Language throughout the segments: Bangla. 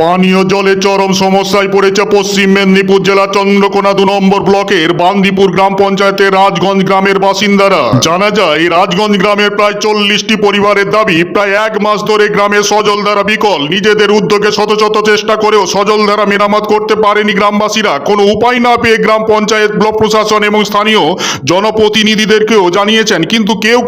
পানীয় জলে চরম সমস্যায় পড়েছে পশ্চিম মেদিনীপুর জেলা চন্দ্রকোনা দু নম্বর ব্লকের বান্দিপুর গ্রাম পঞ্চায়েতের রাজগঞ্জ গ্রামের বাসিন্দারা। জানা যায়, রাজগঞ্জ গ্রামের প্রায় চল্লিশটি পরিবারের দাবি, প্রায় এক মাস ধরে গ্রামের সজল ধারা বিকল। নিজেদের উদ্যোগে শত শত চেষ্টা করেও সজল ধারা মেরামত করতে পারেনি গ্রামবাসীরা। কোনো উপায় না পেয়ে গ্রাম পঞ্চায়েত, ব্লক প্রশাসন এবং স্থানীয় জনপ্রতিনিধিদেরকেও জানিয়েছেন, কিন্তু কেউ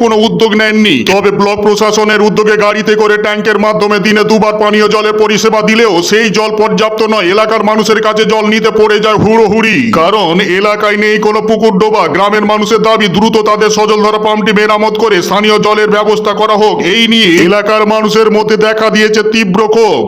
কোনো উদ্যোগ নেননি। তবে ব্লক প্রশাসনের উদ্যোগে গাড়িতে করে ট্যাঙ্কের মাধ্যমে দিনে দুবার পানীয় জলের পরিষেবা দিলেও সেই জল পর্যাপ্ত নয়। এলাকার মানুষের কাছে জল নিতে পড়ে যায় হুড়োহুড়ি। কারণ এলাকায় নেই কোনো পুকুর, ডোবা। গ্রামের মানুষের দাবি দ্রুত তাদের সজল ধরা পাম্পটি মেরামত করে স্থানীয় জলের ব্যবস্থা করা হোক। এই নিয়ে এলাকার মানুষের মধ্যে দেখা দিয়েছে তীব্র ক্ষোভ।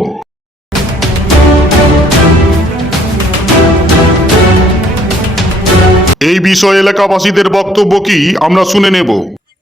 এই বিষয়ে এলাকাবাসীদের বক্তব্য কি? আমরা শুনে নেব।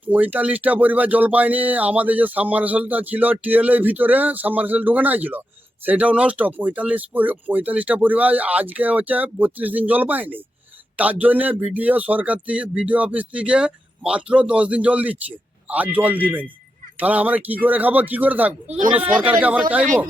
পঁয়তাল্লিশটা পরিবার জল পায়নি। আমাদের যে সাবমার্শালটা ছিল টিএলের ভিতরে সাবমার্শাল ঢুকানো হয়েছিল। সেটাও নষ্ট। পঁয়তাল্লিশ পরি- পঁয়তাল্লিশটা পরিবার আজকে হচ্ছে বত্রিশ দিন জল পায়নি। তার জন্য বিডিও সরকার থেকে বিডিও অফিস থেকে মাত্র দশ দিন জল দিচ্ছে। আর জল দিবেনি। তাহলে আমরা কি করে খাব কি করে থাকব? কোনো সরকারকে আমরা চাইব?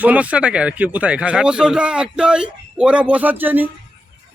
সমস্যাটা কি? কোথায়? সমস্যাটা একটাই ওরা বসাচ্ছে নি।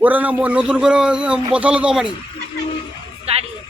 ওরা না নতুন করে বসালো তো আমারই।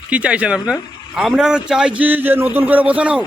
কি চাইছেন আপনার? আমরা চাইছি যে নতুন করে বসানো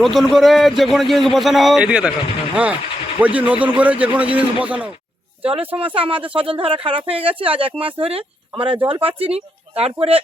নতুন করে যে কোনো জিনিস বসানো হোক। এদিকে দেখান হ্যাঁ বলছি নতুন করে যে কোনো জিনিস বসানো হোক। জলের সমস্যা আমাদের সজল ধারা খারাপ হয়ে গেছে আজ এক মাস ধরে আমরা জল পাচ্ছি নি তারপরে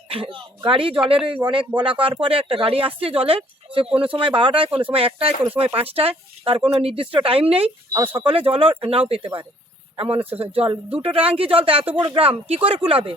গাড়ি জলের অনেক বলা করার পরে একটা গাড়ি আসছে জলের সে কোনো সময় বারোটায় কোনো সময় একটায় কোনো সময় পাঁচটায় তার কোনো নির্দিষ্ট টাইম নেই আবার সকলে জলও নাও পেতে পারে। এমন জল দুটো ট্যাঙ্কি জল তো এত বড় গ্রাম কি করে কুলাবে?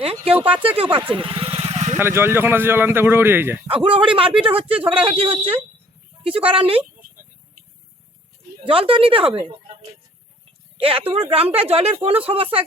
হ্যাঁ কেউ পাচ্ছে কেউ পাচ্ছে না। তাহলে জল যখন আসে জল আনতে হুড়োহুড়ি হয়ে যায়। আর হুড়োহুড়ি মারপিটও হচ্ছে ঝগড়াঝাটি হচ্ছে। কিছু করার নেই? জল তো নিতে হবে। এ এত বড় গ্রামটায় জলের কোনো সমস্যা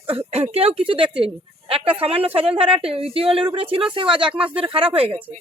কেউ কিছু দেখছেনি একটা সামান্য সজলধারা টিউবওয়েলের উপরে ছিল সেও আজ এক মাস ধরে খারাপ হয়ে গেছে।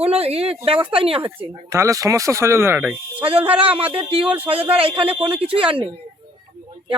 কোনো ই ব্যবস্থাই নেওয়া হচ্ছে তাহলে সমস্যা সজলধারাটাই সজলধারা আমাদের টিউবওয়েল সজলধারা এখানে কোনো কিছুই আর নেই।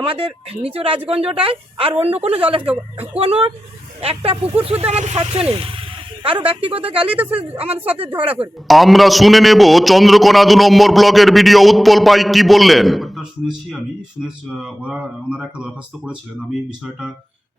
আমাদের নিচু রাজগঞ্জটায় আর অন্য কোনো জলের কোনো একটা পুকুর শুদ্ধ আমাদের স্বচ্ছ নেই। কারও ব্যক্তিগত গেলেই তো আমাদের সাথে ঝগড়া করবে। আমরা শুনে নেব চন্দ্রকোনা দু নম্বর ব্লকের ভিডিও উৎপল পাই কি বললেন? শুনেছি আমি শুনে ওরা ওনারা একটা দরখাস্ত করেছিলেন। আমি এই বিষয়টা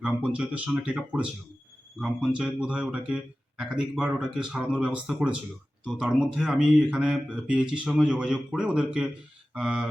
গ্রাম পঞ্চায়েতের সঙ্গে টেক আপ করেছিলাম। গ্রাম পঞ্চায়েত বোধহয় ওটাকে একাধিকবার ওটাকে সারানোর ব্যবস্থা করেছিল। তো তার মধ্যে আমি এখানে পিএইচির সঙ্গে যোগাযোগ করে ওদেরকে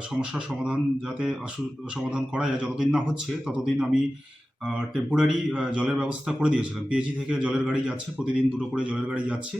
সমস্যার সমাধান যাতে আসু- সমাধান করা যায় যতদিন না হচ্ছে ততদিন আমি টেম্পোরারি জলের ব্যবস্থা করে দিয়েছিলাম। পিএইচি থেকে জলের গাড়ি যাচ্ছে, প্রতিদিন দুটো করে জলের গাড়ি যাচ্ছে।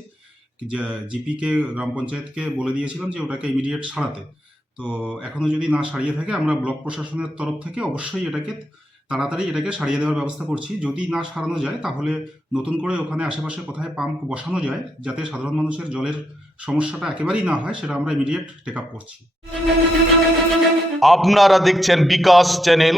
জিপিকে গ্রাম পঞ্চায়েতকে বলে দিয়েছিলাম যে ওটাকে ইমিডিয়েট সারাতে। তো এখনও যদি না সারিয়ে থাকে, আমরা ব্লক প্রশাসনের তরফ থেকে অবশ্যই এটাকে তাড়াতাড়ি এটাকে সারিয়ে দেওয়ার ব্যবস্থা করছি। যদি না সারানো যায়, তাহলে নতুন করে ওখানে আশেপাশে কোথায় পাম্প বসানো যায়, যাতে সাধারণ মানুষের জলের সমস্যাটা একেবারেই না হয়, সেটা আমরা ইমিডিয়েট টেক আপ করছি। আপনারা দেখছেন বিকাশ চ্যানেল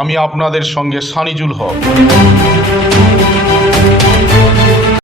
আমি আপনাদের সঙ্গে সানিজুল হক।